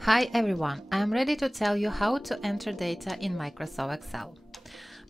Hi everyone, I am ready to tell you how to enter data in Microsoft Excel.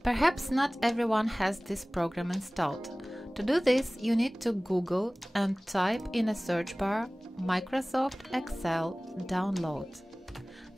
Perhaps not everyone has this program installed. To do this, you need to Google and type in a search bar Microsoft Excel download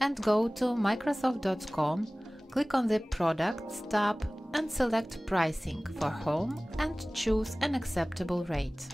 and go to microsoft.com, click on the Products tab and select Pricing for Home and choose an acceptable rate.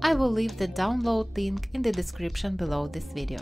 I will leave the download link in the description below this video.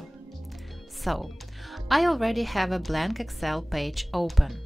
So, I already have a blank Excel page open.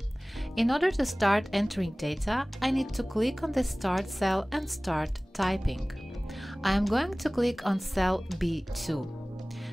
In order to start entering data, I need to click on the Start cell and start typing. I am going to click on cell B2.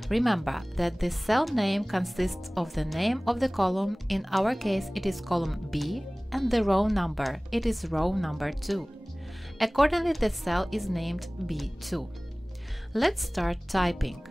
Remember that the cell name consists of the name of the column, in our case it is column B, and the row number, it is row number 2. Accordingly, the cell is named B2. Let's start typing.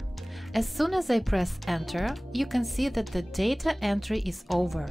As soon as I press enter, you can see that the data entry is over.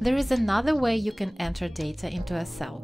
There is another way you can enter data into a cell.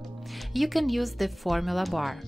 You can use the formula bar.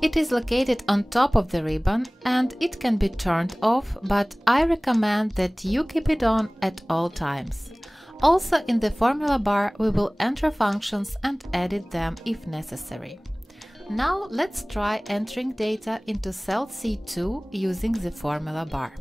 It is located on top of the ribbon and it can be turned off, but I recommend that you keep it on at all times. Also in the formula bar we will enter functions and edit them if necessary. Now let's try entering data into cell C2 using the formula bar.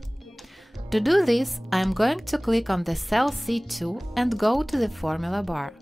To do this, I'm going to click on the cell C2 and go to the formula bar.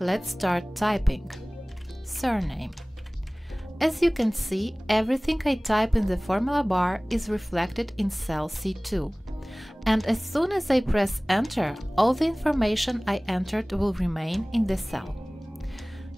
Let's start typing. Surname. As you can see, everything I type in the formula bar is reflected in cell C2. And as soon as I press enter, all the information I entered will remain in the cell.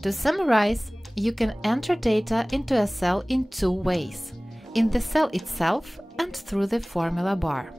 To summarize, you can enter data into a cell in two ways, in the cell itself and through the formula bar.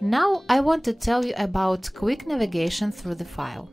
Now I want to tell you about quick navigation through the file.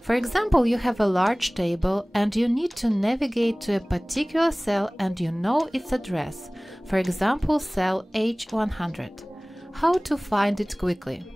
For example, you have a large table and you need to navigate to a particular cell and you know its address, for example cell H100. How to find it quickly?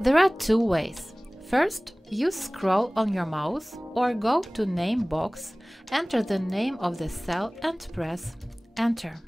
There are two ways. First, you scroll on your mouse or go to name box, enter the name of the cell and press enter.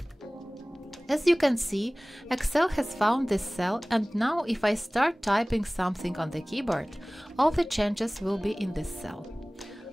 As you can see, Excel has found this cell and now if I start typing something on the keyboard, all the changes will be in this cell.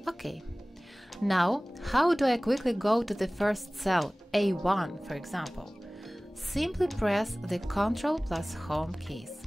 Okay. Now, how do I quickly go to the first cell, A1 for example? Simply press the Ctrl plus Home keys.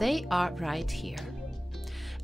They are right here.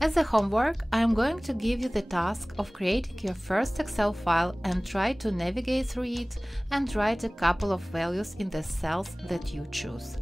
As a homework, I am going to give you the task of creating your first Excel file and try to navigate through it and write a couple of values in the cells that you choose.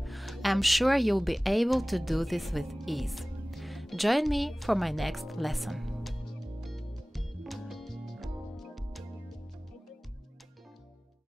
I'm sure you'll be able to do this with ease. Join me for my next lesson.